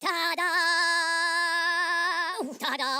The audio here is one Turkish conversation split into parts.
Ta-da! Ta-da!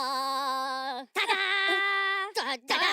Ta-da! Ta-da! Ta-da!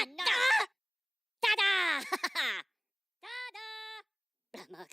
Ta-da! Ta-da! Ta-da! Bırakmak.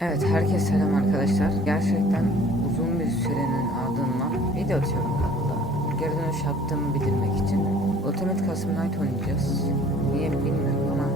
Evet herkese selam arkadaşlar. Gerçekten uzun bir sürenin ardından video atıyorum kanalda. Geri dönüş yaptığımı bildirmek için. Ultimate Custom Night oynayacağız. Niye bilmiyorum ama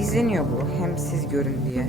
izleniyor bu. Hem siz görün diye.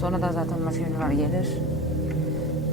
Sonra da zaten başka videolar gelir.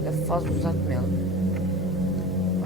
Ve fazla uzatmayalım.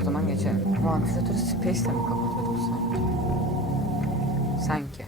O zaman geçelim. Bu amfiteatörü Space'le mi kapatıyorduk sanki? Sanki.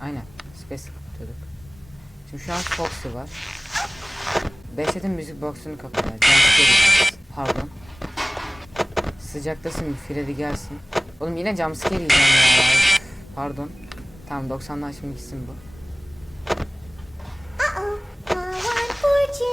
Aynen. Space'le kapatıyorduk. Şimdi şu an Foxy var. Behçet'in müzik box'unu. Jumpscare Pardon. Sıcaktasın bir Freddy gelsin. Oğlum yine jumpscare yiyeceğim ya. Pardon. Tamam 90'dan şimdi gitsin bu.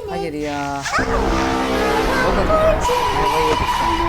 Hayır ya. O da Ayvayı yedik şu an.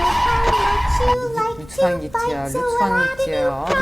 Lütfen git ya, lütfen git ya, abi.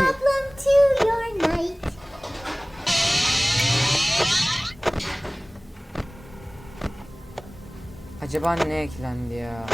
Acaba ne eklendi ya?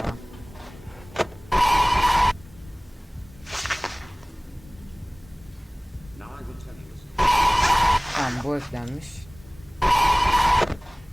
Tamam bu eklenmiş.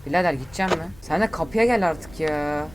Birader gideceğim mi? Sen de kapıya gel artık ya.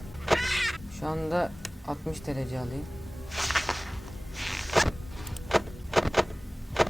Şu anda 60 derece alayım.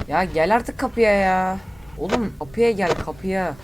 Ya gel artık kapıya ya. Oğlum kapıya gel kapıya.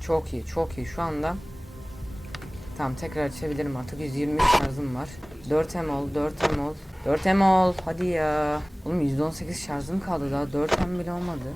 Çok iyi, çok iyi. Şu anda Tamam tekrar açabilirim artık. 123 şarjım var. 4 M ol, 4 M ol. 4 M ol. Hadi ya. Oğlum %18 şarjım kaldı daha. 4 M bile olmadı.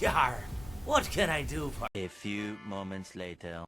Jar, what can I do for A few moments later.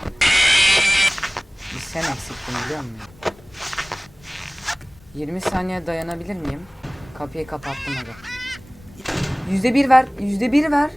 Bir sen eksiktin biliyor musun? 20 saniye dayanabilir miyim? Kapıyı kapattım aga. %1 ver. %1 ver.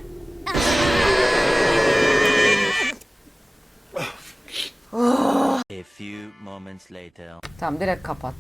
A few moments later. Tamam direkt kapat.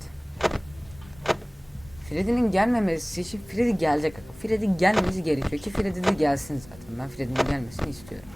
Freddy'nin gelmemesi için Freddy gelecek. Freddy gelmesi gerekiyor ki Freddy de gelsin zaten. Ben Freddy'nin gelmesini istiyorum.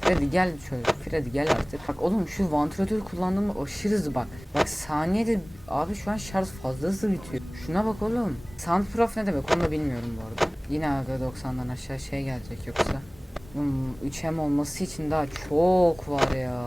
Freddy gel şöyle. Freddy gel artık. Bak oğlum şu vantilatör kullandığımda aşırı hızlı bak. Bak saniyede abi şu an şarj fazla hızlı bitiyor. Şuna bak oğlum. Soundproof ne demek onu da bilmiyorum bu arada. Yine aga 90'dan aşağı şey gelecek yoksa. Hmm, 3M olması için daha çok var ya.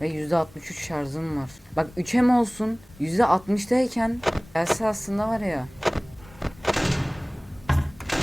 Ve %63 şarjım var. Bak 3M olsun %60'dayken gelse aslında var ya.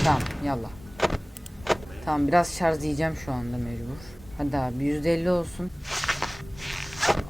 Tamam yallah. Tamam biraz şarj diyeceğim şu anda mecbur. Hadi abi %50 olsun.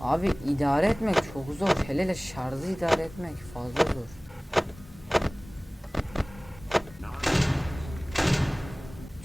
Abi idare etmek çok zor. Hele hele şarjı idare etmek fazla zor.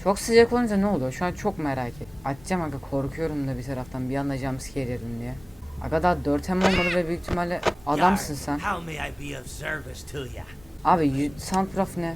Çok sıcak olunca ne oluyor? Şu an çok merak et. Açacağım aga korkuyorum da bir taraftan bir anda jumpscare yerim diye. Aga daha 4 hem olmadı ve büyük ihtimalle adamsın sen. Abi soundproof ne?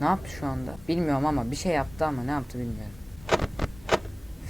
Ne yaptı şu anda? Bilmiyorum ama bir şey yaptı ama ne yaptı bilmiyorum.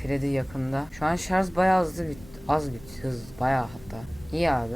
Freddy yakında. Şu an şarj bayağı hızlı bit az bit hız bayağı hatta. İyi abi.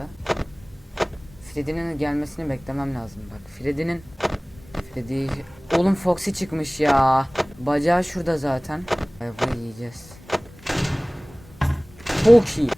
Freddy'nin gelmesini beklemem lazım bak. Freddy'nin Freddy Oğlum Foxy çıkmış ya. Bacağı şurada zaten. Ayvayı yiyeceğiz. Çok iyi.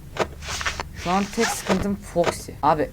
Şu an tek sıkıntım Foxy. Abi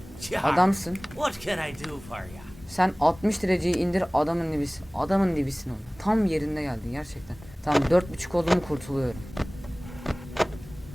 adamsın. what can I do for ya? Sen 60 dereceyi indir adamın dibisin. Adamın dibisin oğlum. Tam yerinde geldin gerçekten. Tamam 4.5 oldu mu kurtuluyorum.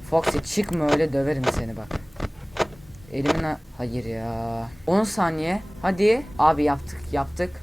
Foxy çıkma öyle döverim seni bak. Elimin Hayır ya. 10 saniye. Hadi. Abi yaptık yaptık.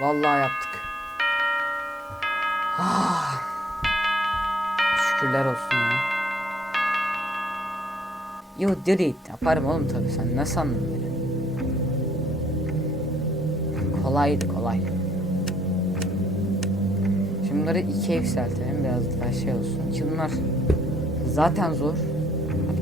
Vallahi yaptık. Ah. Şükürler olsun ya. You did it. Yaparım oğlum tabi sen ne sandın böyle? Kolaydı kolay. Şimdi bunları ikiye yükseltelim biraz daha şey olsun. Ki bunlar zaten zor.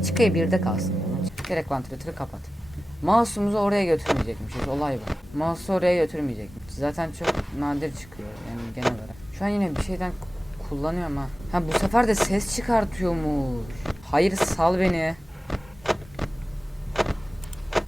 Çıkayı birde kalsın. Direkt vantilatörü kapat. Mouse'umuzu oraya götürmeyecekmişiz. Olay bu. Mouse'u oraya götürmeyecekmiş. Zaten çok nadir çıkıyor yani genel olarak. Şu an yine bir şeyden kullanıyorum ha. Ha bu sefer de ses çıkartıyormuş. Hayır sal beni.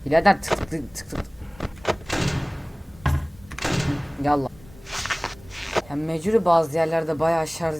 Birader tık tık tık tık. Yallah. Yani mecbur bazı yerlerde bayağı şarj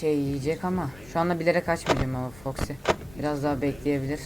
şey yiyecek ama şu anda bilerek açmayacağım ama Foxy. Biraz daha bekleyebilir.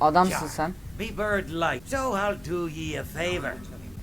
Adamsın sen.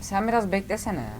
Sen biraz beklesene ya.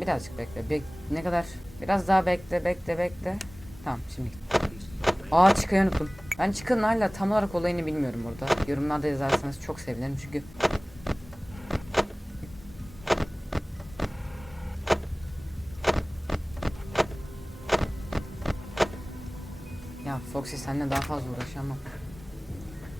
Birazcık bekle. Bek ne kadar? Biraz daha bekle, bekle, bekle. Tamam şimdi. Aa çıkayı unuttum. Ben çıkın hala tam olarak olayını bilmiyorum burada. Yorumlarda yazarsanız çok sevinirim çünkü Ya Foxy seninle daha fazla uğraşamam.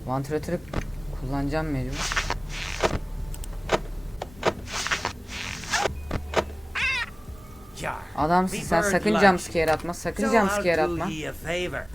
Vantilatörü kullanacağım mecbur. Me sen sakın jumpscare atma sakın jumpscare atma.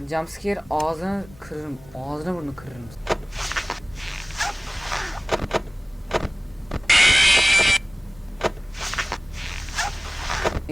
Jumpscare ağzını kırırım ağzını burnunu kırırım.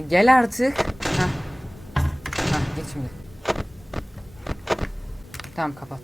Gel artık. Hah. Hah git şimdi. Tamam kapat.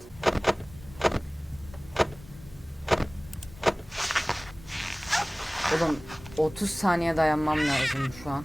Oğlum 30 saniye dayanmam lazım şu an.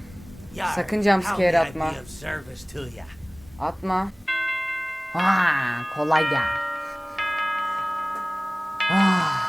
Sakın jumpscare atma. Atma. Aa, kolay gel. Ah,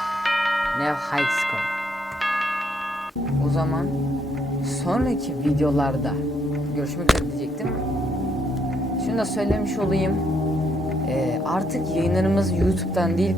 New High School. O zaman sonraki videolarda görüşmek üzere diyecektim. Şunu da söylemiş olayım. Ee, artık yayınlarımız YouTube'dan değil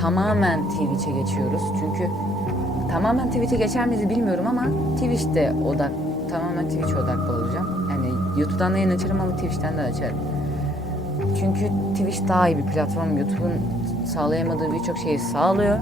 tamamen Twitch'e geçiyoruz. Çünkü tamamen Twitch'e geçer miyiz bilmiyorum ama Twitch'te odak tamamen Twitch odaklı olacağım. Yani YouTube'dan da yayın açarım ama Twitch'ten de açarım. Çünkü Twitch daha iyi bir platform. YouTube'un sağlayamadığı birçok şeyi sağlıyor.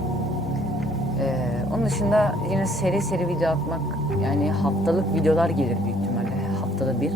Ee, onun dışında yine seri seri video atmak yani haftalık videolar gelir büyük ihtimalle. Haftada bir.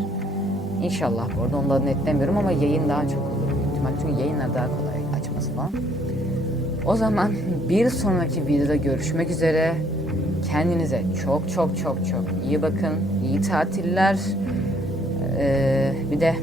İnşallah bu arada onu da netlemiyorum ama yayın daha çok olur büyük ihtimalle. Çünkü yayınlar daha kolay açması falan. O zaman bir sonraki videoda görüşmek üzere. Kendinize çok çok çok çok iyi bakın. İyi tatiller. Ee, bir de